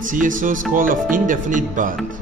CSO's call of indefinite Bandh.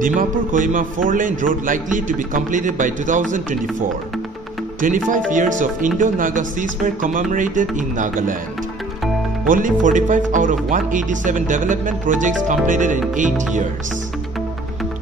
Dimapur Kohima 4 lane road likely to be completed by 2024. 25 years of Indo Naga ceasefire commemorated in Nagaland. Only 45 out of 187 development projects completed in 8 years.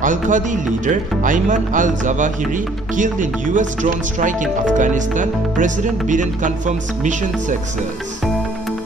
Al Qaeda leader Ayman al Zawahiri killed in US drone strike in Afghanistan, President Biden confirms mission success.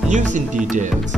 News in details.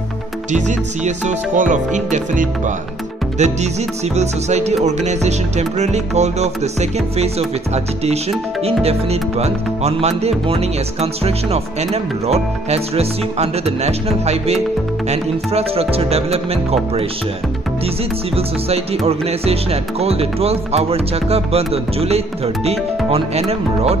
Tizit CSO's call of indefinite ban. The Tizit Civil Society organization temporarily called off the second phase of its agitation, indefinite ban, on Monday morning as construction of NM Road has resumed under the National Highway and Infrastructure Development Corporation. Tizit Civil Society organization had called a 12-hour Chakka Bandh on July 30 on NM Road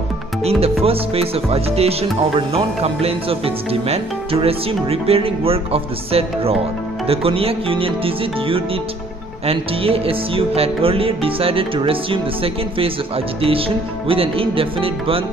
in the first phase of agitation over non-compliance of its demand to resume repairing work of the said road. The Konyak Union Tizit unit and TASU had earlier decided to resume the second phase of agitation with an indefinite ban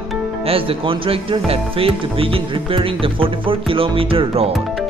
as the contractor had failed to begin repairing the 44 kilometer road.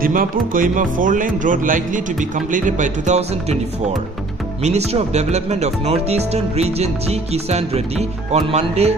Dimapur Kohima 4 lane road likely to be completed by 2024. Minister of Development of Northeastern Region G. Kishan Reddy on Monday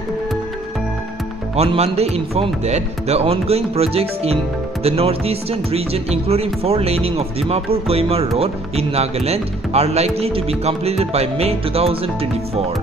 on Monday informed that the ongoing projects in the northeastern region including four laning of Dimapur Kohima Road in Nagaland are likely to be completed by May 2024.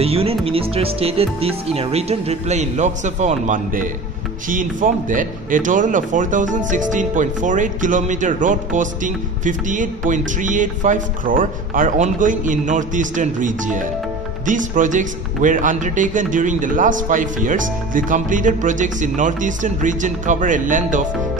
The Union Minister stated this in a written reply in Lok Sabha on Monday. He informed that a total of 4016.48 km road costing 58.385 crore are ongoing in northeastern region. These projects were undertaken during the last 5 years. The completed projects in northeastern region cover a length of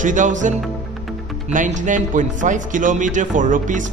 3099.5 km for rupees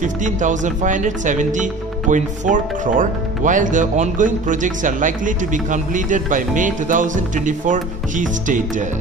15570.4 crore while the ongoing projects are likely to be completed by May 2024, he stated.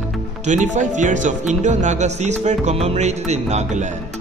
25 years of Indo-Naga ceasefire commemorated in Nagaland.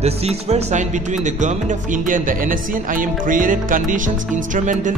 The ceasefire signed between the Government of India and the NSCN-IM created conditions instrumental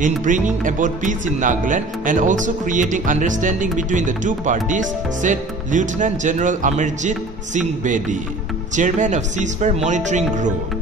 in bringing about peace in Nagaland and also creating understanding between the two parties, said Lieutenant General Amarjit Singh Bedi, chairman of Ceasefire Monitoring Group.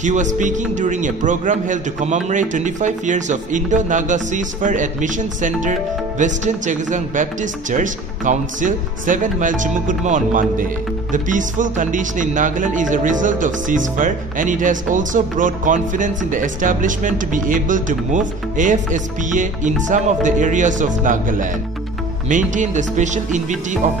He was speaking during a program held to commemorate 25 years of Indo-Naga ceasefire at Mission Center, Western Chakhesang Baptist Church, Council, 7 Mile Chumoukedima on Monday. The peaceful condition in Nagaland is a result of ceasefire and it has also brought confidence in the establishment to be able to move AFSPA in some of the areas of Nagaland. Maintain the special invitee of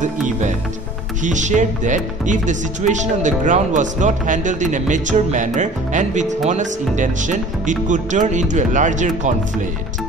the event. He shared that if the situation on the ground was not handled in a mature manner and with honest intention, it could turn into a larger conflict.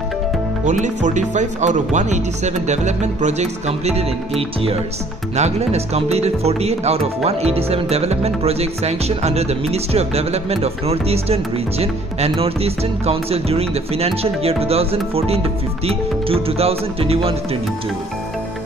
Only 45 out of 187 development projects completed in 8 years. Nagaland has completed 48 out of 187 development projects sanctioned under the Ministry of Development of Northeastern Region and Northeastern Council during the financial year 2014-15 to 2021-22.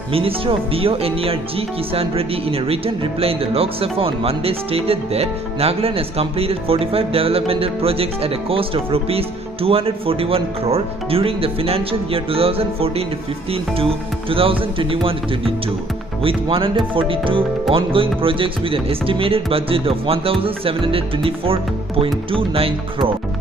Minister of DONER G. Kishan Reddy in a written reply in the Lok Sabha on Monday stated that Nagaland has completed 45 developmental projects at a cost of rupees 241 crore during the financial year 2014-15 to 2021-22 with 142 ongoing projects with an estimated budget of 1724.29 crore.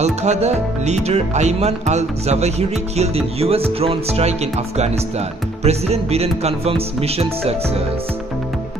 Al-Qaeda leader Ayman al-Zawahiri killed in US drone strike in Afghanistan. President Biden confirms mission success.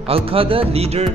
Al Qaeda leader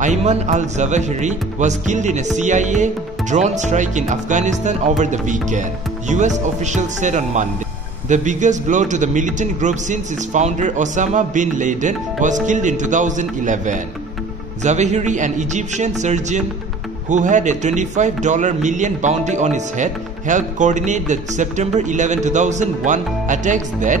Ayman al Zawahiri was killed in a CIA drone strike in Afghanistan over the weekend, US officials said on Monday. The biggest blow to the militant group since its founder Osama bin Laden was killed in 2011. Zawahiri, an Egyptian surgeon who had a $25 million bounty on his head, helped coordinate the September 11, 2001 attacks that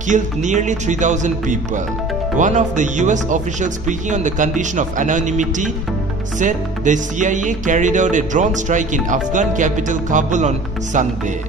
killed nearly 3,000 people. One of the US officials speaking on the condition of anonymity said the CIA carried out a drone strike in Afghan capital Kabul on Sunday.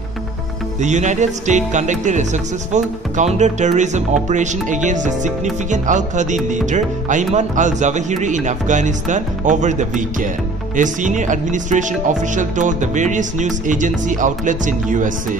The United States conducted a successful counter-terrorism operation against the significant Al-Qaeda leader Ayman al-Zawahiri in Afghanistan over the weekend. A senior administration official told the various news agency outlets in USA.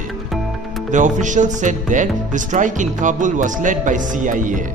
The official said that the strike in Kabul was led by CIA.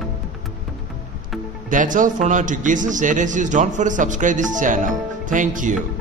That's all for now. To get us latest news, don't forget to subscribe this channel. Thank you.